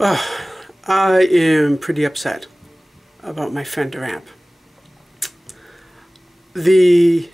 I am pretty upset about my Fender amp. The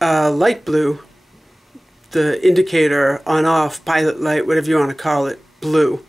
uh, light blew, the indicator on off, pilot light, whatever you want to call it, blew,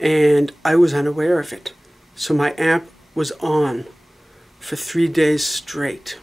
and I was unaware of it. So my amp was on for three days straight.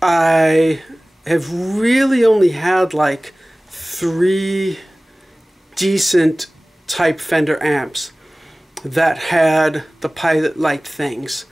I have really only had like three decent type Fender amps that had the pilot light things.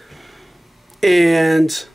And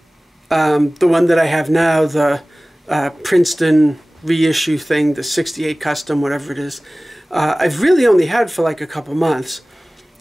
um, the one that I have now, the uh, Princeton reissue thing, the 68 custom, whatever it is, uh, I've really only had for like a couple months.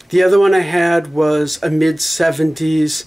The other one I had was a mid 70s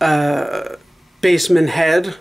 uh, head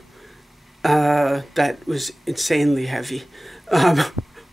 uh, that was insanely heavy. Um,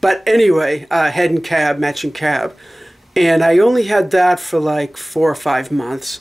but anyway, uh, head and cab, matching cab. And I only had that for like four or five months.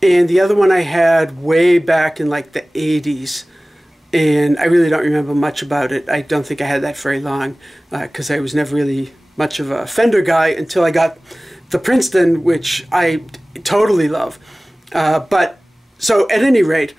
And the other one I had way back in like the 80s. And I really don't remember much about it. I don't think I had that very long because uh, I was never really much of a Fender guy until I got the Princeton, which I totally love. Uh, but so at any rate,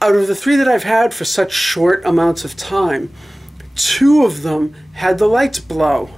out of the three that I've had for such short amounts of time, two of them had the lights blow.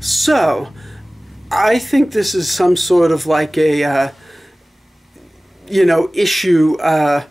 So, I think this is some sort of like a, uh, you know, issue, uh,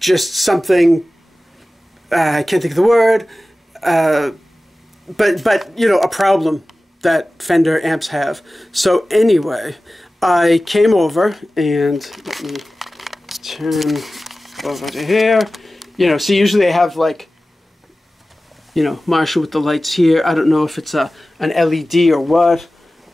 just something, uh, I can't think of the word, uh, but, but, you know, a problem that Fender amps have. So anyway, I came over and let me turn over to here. You know, so usually I have like you know, Marshall with the lights here. I don't know if it's a an LED or what,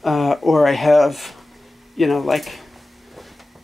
uh, or I have, you know, like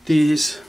these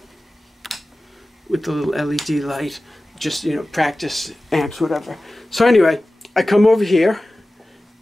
with the little LED light, just, you know, practice amps, whatever. So anyway, I come over here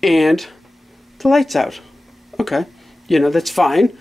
and the light's out. Okay, you know, that's fine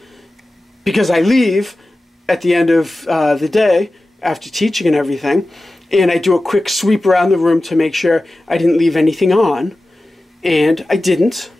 because I leave at the end of uh, the day after teaching and everything and I do a quick sweep around the room to make sure I didn't leave anything on. And I didn't.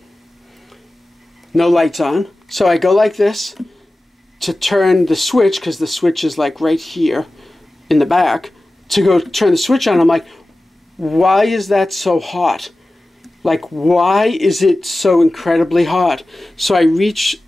No lights on. So I go like this to turn the switch, because the switch is like right here in the back, to go turn the switch on. I'm like, why is that so hot? Like, why is it so incredibly hot? So I reach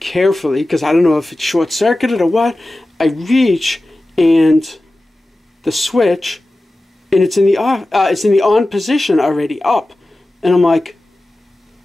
carefully, because I don't know if it's short circuited or what. I reach and the switch and it's in the off, uh, it's in the on position already up. And I'm like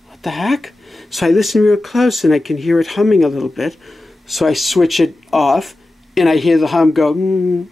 what the heck? So I listen real close and I can hear it humming a little bit. So I switch it off and I hear the hum go mm,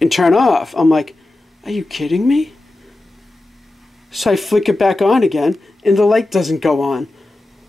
and turn off. I'm like are you kidding me? So I flick it back on again and the light doesn't go on.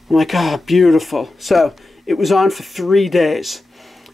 I'm like ah oh, beautiful. So it was on for three days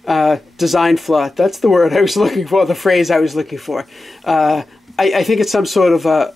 uh, design flaw. That's the word I was looking for, the phrase I was looking for. Uh, I, I, think it's some sort of a,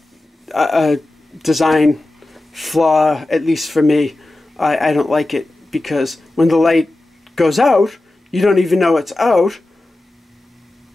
a, design flaw, at least for me. I, I don't like it because when the light goes out, you don't even know it's out.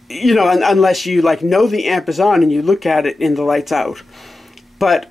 You know, un unless you like know the amp is on and you look at it and the light's out. But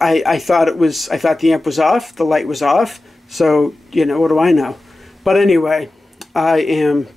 I, I thought it was, I thought the amp was off, the light was off. So, you know, what do I know? But anyway, I am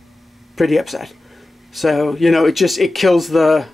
pretty upset. So, you know, it just, it kills the,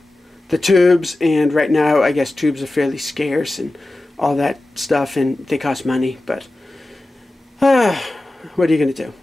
the tubes, and right now, I guess tubes are fairly scarce and all that stuff, and they cost money, but, uh, what are you going to do?